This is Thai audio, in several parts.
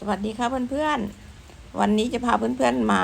สวัสดีค่ะเพื่อนๆ วันนี้จะพาเพื่อนๆมา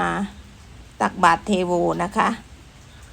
ตักบาตรเทโวนะคะ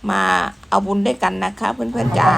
มาเอาบุญด้วยกันนะคะ เพื่อนๆจ๋า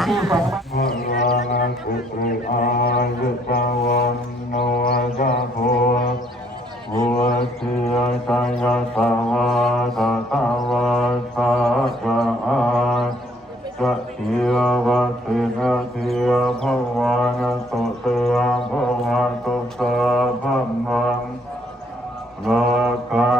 พ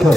ครับ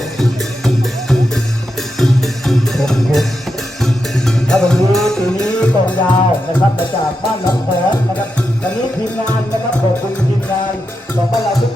วันนี้ปีนี้กองยาวนะครับมาจากบ้านหนองแขมนะครับวันนี้ทีมงานนะครับขอบคุณทีมงานของบ้านเราทุก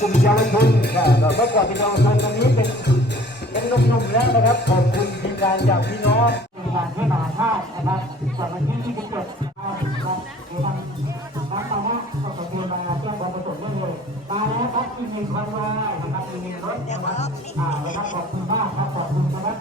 กลุ่มเยาวชนค่ะเราเมื่อก่อนเป็นเยาวชนตอนนี้เป็นเป็นหนุ่มๆแล้วนะครับขอบคุณทีมงานจากพี่น้องทีมงานที่มหาธาตุนะครับจากวันที่27นะครับเดี๋ยวทางร้านตาหน้ก็ขอเชิญมาแจ้งความประสงค์ได้เลยมาแล้วครับอีกหนึ่งคนวอย นะครับอีกหนึ่งรถนะครับอ่านะครับขอบคุณมากครับขอบคุณนะครับ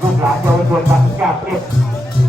ลูกหลานเยาวชนมาจากเด็ก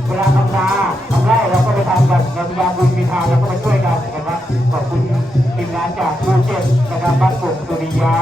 เวลาทำนาทำไร่เราก็ไปทำกันเราพยายามบุญมีทานเราก็มาช่วยกันนะครับขอบคุณทีมงานจากภูเก็ตนะครับบ้านกบสุริยา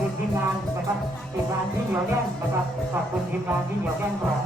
คุณทีมงานนะครับทีมงานที่เหนียวแน่นนะครับขอบคุณทีมงานที่เหนียวแน่นของ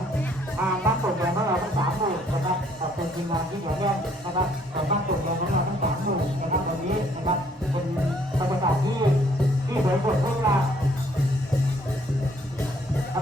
ทางบ้านกลุ่มแดงของเราทั้งสามหมู่นะครับขอบคุณทีมงานที่เหนียวแน่นนะครับของบ้านกลุ่มแดงของเราทั้งสามหมู่นะครับวันนี้นะครับเป็นบรรยากาศที่ที่สวยสดพวกเรา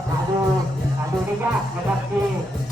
หาดูหาดูได้ยากนะครับที่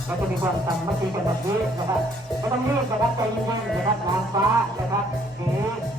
เราจะมีความสามัคคีกันแบบนี้นะครับไม่ต้องรีบนะครับใจเย็นๆนะครับนางฟ้านะครับสีร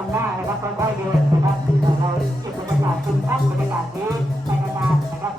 ถตำหน้านะครับค่อยๆเดินนะครับเราเก็บบรรยากาศซึมซับบรรยากาศนี้ไปนานๆนะครับ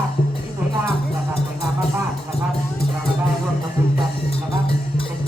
าพที่สวยงามนะครับสวยงามมากๆนะครับเราได้ร่วมทำบุญกันนะครับเป็น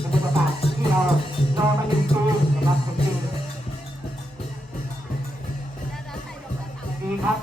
เป็นบรรยากาศที่เรารอมาหนึ่งปีนะครับเป็นปีดีครับ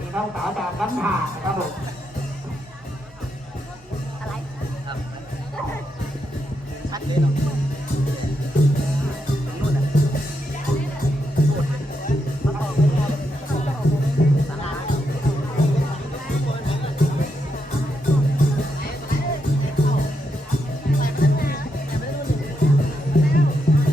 มีน้องสาวจากน้ำหานะครับผมอะไรครับชัดเ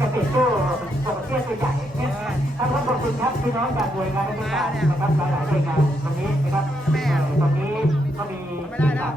กระติกตู้ปกติตัวใหญ่เนี่ยท่านขอบคุณครับพี่น้องจากหน่วยงานราชการนะครับหลายๆหน่วยงานวันนี้นะครับตอนนี้ก็มีจาก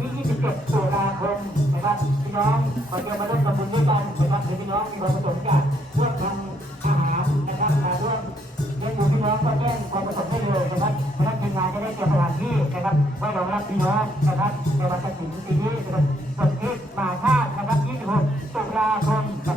ที่27ตุลาคมนะครับพี่น้องขอเชิญมาร่วมทำบุญด้วยกันนะครับหรือพี่น้องมีความประสงค์จะร่วมทำอาหารนะครับมาร่วมเลี้ยงดูพี่น้องก็แจ้งความประสงค์ได้เลยนะครับพนักงานจะได้เตรียมสถานที่นะครับไว้รองรับพี่น้องนะครับในวันตัดสินปีนี้นะครับ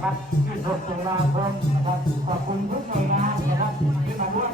นะครับ26ตุลาคมนะครับขอบคุณทุกหน่วยงานนะครับที่มาร่วม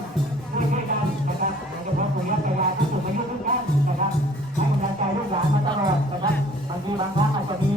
ช่วยช่วยกันนะครับโดยเฉพาะคุณยักยาที่สูงอายุทุกท่านนะครับให้กำลังใจลูกหลานมาตลอดนะครับบางทีบางครั้งอาจจะมี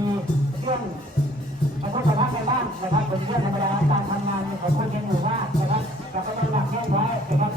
เรื่องกระทบกระทั่งในบ้างนะครับเป็นเรื่องธรรมดาการทำงานของคนยังอยู่มากนะครับเราก็ต้องหลักแยกไว้นะครับ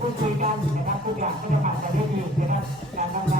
พูดคุยกันนะครับทุกอย่างก็จะผ่านไปได้ดีนะครับการทำงาน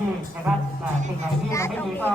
ด้ดีนะครับอ่าสิ่งไหนที่มันไม่ดีก็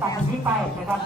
ตัดมันทิ้งไปนะครับ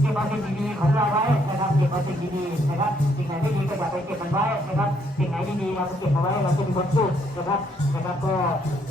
เก็บเอาสิ่งดีๆของเราไว้นะครับเก็บเอาสิ่งดีๆนะครับสิ่งไหนไม่ดีก็อย่าไปเก็บมันไว้นะครับสิ่งไหนดีๆเราก็เก็บเอาไว้เราจะมีความสุขนะครับนะครับก็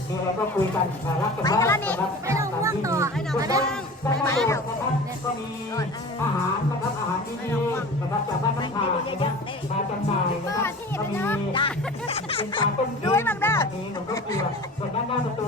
มีอะไรก็คุยกันนะรักกันไว้นะครับไม่ต้องง่วงต่อไอ้หนอมานั่งก็ไปมีไหมเดี๋ยวนะครับก็มีอาหารนะครับอาหารดีๆนะครับจากบ้านน้ำผานะครับมาจำหน่ายนะครับก็มีเป็นปลาต้มดูให้มันเด้อมีขนมข้าวเกลือส่วนด้านหน้าประตู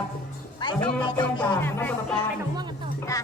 นิ่งนะครับไปวันตรนี้งรับตรแจ้งงนี้จากคณะกรรมการไปหนองม่วงกันต่อจ้ะ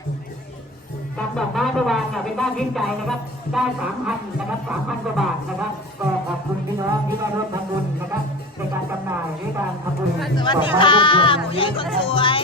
กับดอกไม้เมื่อวานเนี่ยเป็นบ้านทิ้งใจนะครับ ได้สามพันนะครับสามพันกว่าบาทนะครับ ก็ขอบคุณพี่น้องที่มาร่วมทำบุญนะครับในการจำหน่ายหรือการทำบุญสวัสดีค่ะผู้ใหญ่คนสวย